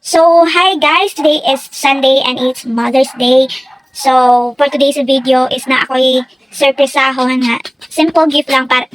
So, hi guys! Today is Sunday and it's Mother's Day. So, for today's video is na ako'y surpresahon nga simple gift lang para,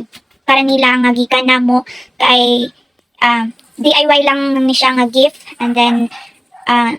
para nila nga gikan na mo kay um, DIY lang ni siya nga gift and then uh,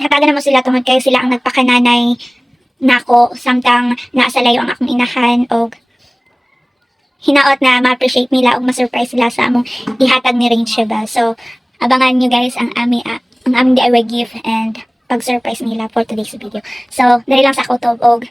hatagan na mo sila tungod kay sila ang nagpakananay nako samtang nasa layo ang akong inahan o hinaot na ma-appreciate nila o ma-surprise sila sa among ihatag ni Rain Sheba. So, abangan nyo guys ang aming, ah, ang aming DIY gift and pag-surprise nila for today's video. So, dali lang sa kutob og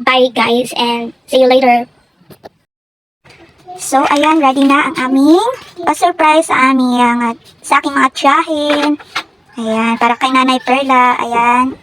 bye guys and see you later. So, ayan, ready na ang aming pa-surprise sa aming ah, sa aking mga tiyahin. Ayan, para kay Nanay Perla. Ayan.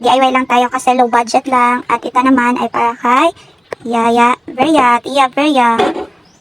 DIY lang tayo kasi low budget lang. At ito naman ay para kay Yaya Verya, Tia Verya.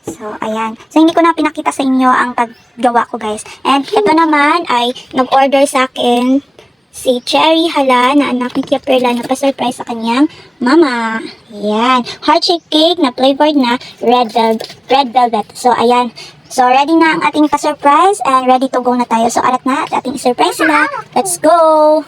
So, ayan. So, hindi ko na pinakita sa inyo ang paggawa ko, guys. And ito naman ay nag-order sa akin si Cherry Hala na anak ni Tia Perla na pa-surprise sa kanyang mama. Ayan. Heart shape cake na flavored na red, vel- red velvet. So, ayan. So, ready na ang ating pa-surprise and ready to go na tayo. So, arat na at ating surprise sila. Let's go!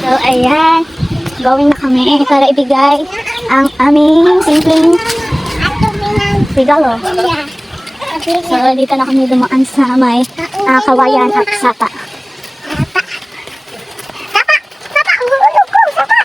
So, ayan. Going na kami para ibigay ang aming simpleng regalo. So, dito na kami dumaan sa may ah, kawayan at sapa. Sapa! Sapa! Ang ko! Sapa!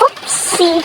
Oopsie!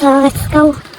So, let's go.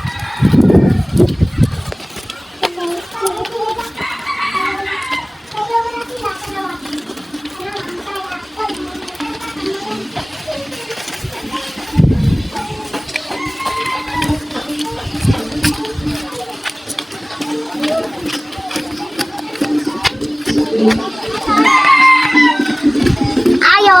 Ayo!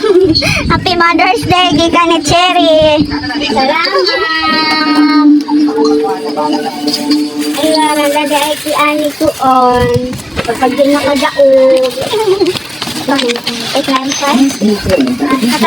Happy Mother's Day, giga ni Cherry! Salamat! Ay, lalagay si Ani ko on. Kapag din nakadaog. Wait lang, Hatag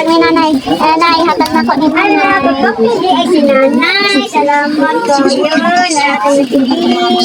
ni nanay. Nanay, hatag na ko ni nanay. Ay, hindi ay si nanay. Salamat ko yun. Ni Hatag ni nanay.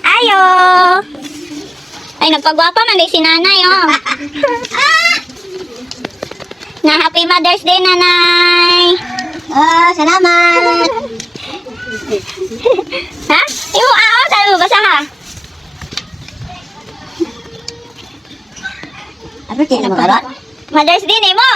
Ayo! Ay, nagpagwapa man day si nanay, oh. Na happy Mother's Day, nanay! Ah, salamat! ha? Ah, oh, basa ha? Ano kaya naman karon? Mother's Day, ni mo!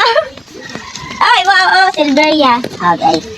oh, imo, oh, oh, Silveria. Okay.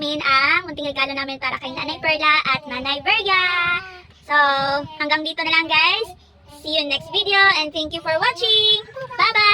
namin ang munting regalo namin para kay Nanay Perla at Nanay Verga. So, hanggang dito na lang guys. See you next video and thank you for watching. Bye-bye!